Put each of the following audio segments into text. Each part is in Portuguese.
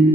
Você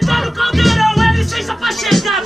tá no caldeirão, é licença pra chegar.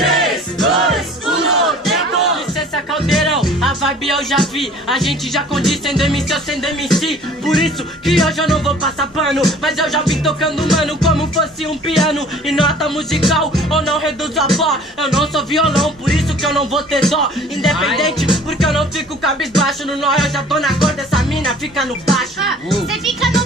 3, 2, 1, tempo! Licença caldeirão, a vibe eu já vi. A gente já condiz sendo MC ou sendo MC Por isso que hoje eu não vou passar pano Mas eu já vim tocando mano como fosse um piano. E nota musical ou não reduzo a pó. Eu não sou violão, por isso que eu não vou ter dó. Independente, porque eu não fico cabisbaixo. No nó eu já tô na cor dessa mina, fica no baixo. Ah, Você fica no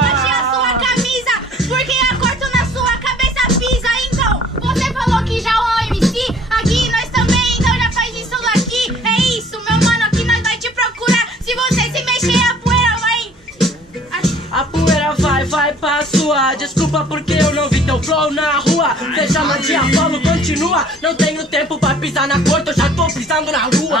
Desculpa porque eu não vi teu flow na rua Cê chama de Apolo, continua Não tenho tempo pra pisar na corte Eu já tô pisando na lua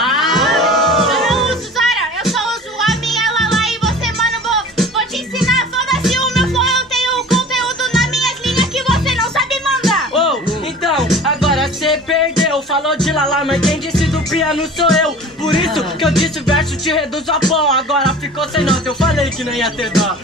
Eu não uso Zara, eu só uso a minha Lala. E você, mano, vou, vou te ensinar. Foda-se o meu flow, eu tenho conteúdo nas minhas linhas que você não sabe mandar. Oh, então, agora cê perdeu Falou de Lala, mas quem disse do piano sou eu Por isso que eu disse verso te reduzo a pó Agora ficou sem nota, eu falei que não ia ter dó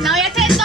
Não ia ter dó.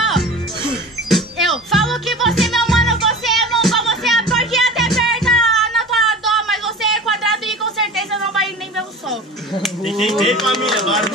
Que você, meu mano, você é mongol, você é porque até aperta na tua dó, mas você é quadrado e com certeza não vai nem ver o sol. Entendeu, família? Barulho,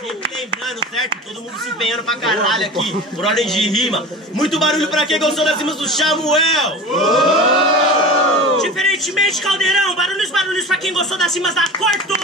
Sempre lembrando, certo? Todo mundo se empenhando pra caralho aqui, por ordem de rima. Muito barulho pra quem gostou das rimas do Samuel! Diferentemente, Caldeirão, barulhos, barulhos pra quem gostou das rimas da Corto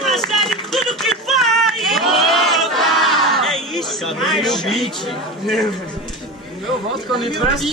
Marcelo, tudo que vai! Isso, marcha! Meu voto que eu não empresto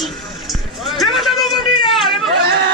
Levanta a mão, família! Levanta a mão!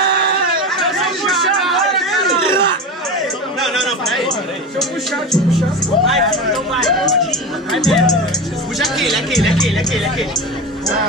Não, não, não, peraí, peraí. Deixa eu puxar, deixa eu puxar Vai, então vai. Vai mesmo. Puxa aquele, aquele, aquele, aquele, aquele.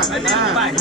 Vai mesmo, vai.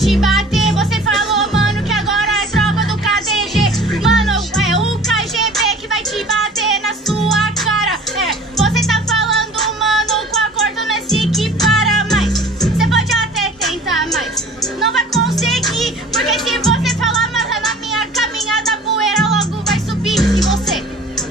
Te bater. Você falou, mano, que agora é tropa do KDG. Mano, é o KGB que vai te bater na sua cara. É, você tá falando, mano, com a corda nesse que para mais. Você pode até tentar, mas não vai conseguir. Porque se você falar, mas na minha caminhada, a poeira logo vai subir. E você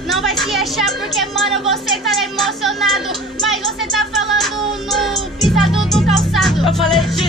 não vai se achar, porque, mano, você tá emocionado. Mas você tá falando no pisado do calçado. Eu falei de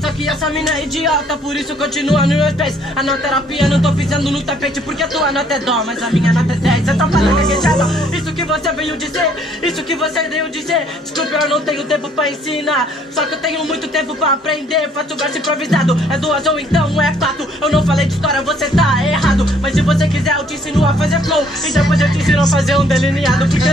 só que essa mina é idiota Por isso continua no meus pés. A nota era piano, tô pisando no tapete Porque a tua nota é dó, mas a minha nota é 10 Você tá falando gaguejada, isso que você veio dizer Isso que você veio dizer Desculpa, eu não tenho tempo pra ensinar Só que eu tenho muito tempo pra aprender. Faço verso improvisado, é duas ou então é quatro. Eu não falei de história, você tá errado Mas se você quiser eu te ensino a fazer flow. E depois eu te ensino a fazer um delineado Porque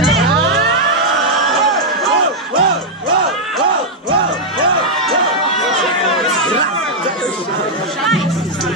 não...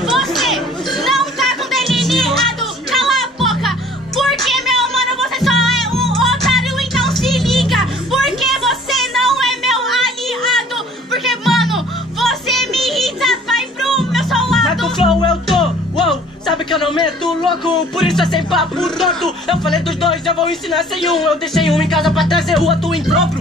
você não tá com delineado. Cala a boca. Porque, meu mano, você só é um otário. Então se liga. Porque você não é meu aliado. Porque, mano, você me irrita. Vai pro meu seu Mas lado. com flow eu tô, uou, sabe que eu não meto louco, por isso é sem papo torto. Eu falei dos dois, eu vou ensinar sem um. Eu deixei um em casa pra trazer o outro impróprio.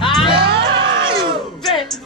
Vê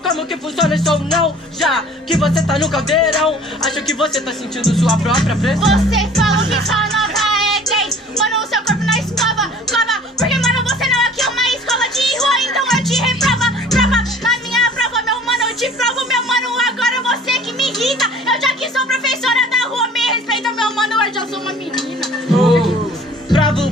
como que funciona, estou não? Já que você tá no caldeirão Acho que você tá sentindo sua própria pressão. Você falou que sua nova é gay Mano, o seu corpo na escova Cova, porque mano, você não é que uma escola de rua Então eu te reprova, prova Na minha prova, meu mano, eu te provo Meu mano, agora você que me irrita. Eu já que sou professora da rua Me respeita, meu mano, eu já sou uma menina. Oh. Bravo,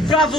bravo,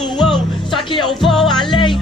Só que eu vou além.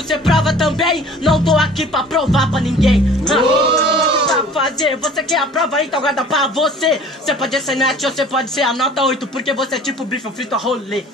Bravo, cê prova também. Não tô aqui pra provar pra ninguém. Pra fazer, você quer a prova, então guarda pra você. Você pode ser net ou você pode ser a nota 8, porque você é tipo bife frito a rolê.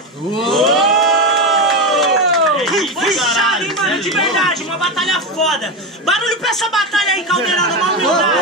Foi chave, hein, mano, de verdade, uma batalha foda. Barulho pra essa batalha aí, Caldeirão, numa humildade.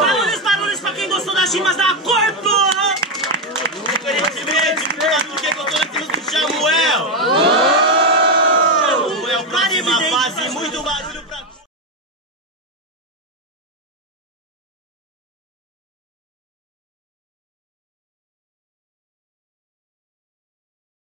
Barulhos, barulhos pra quem gostou das rimas da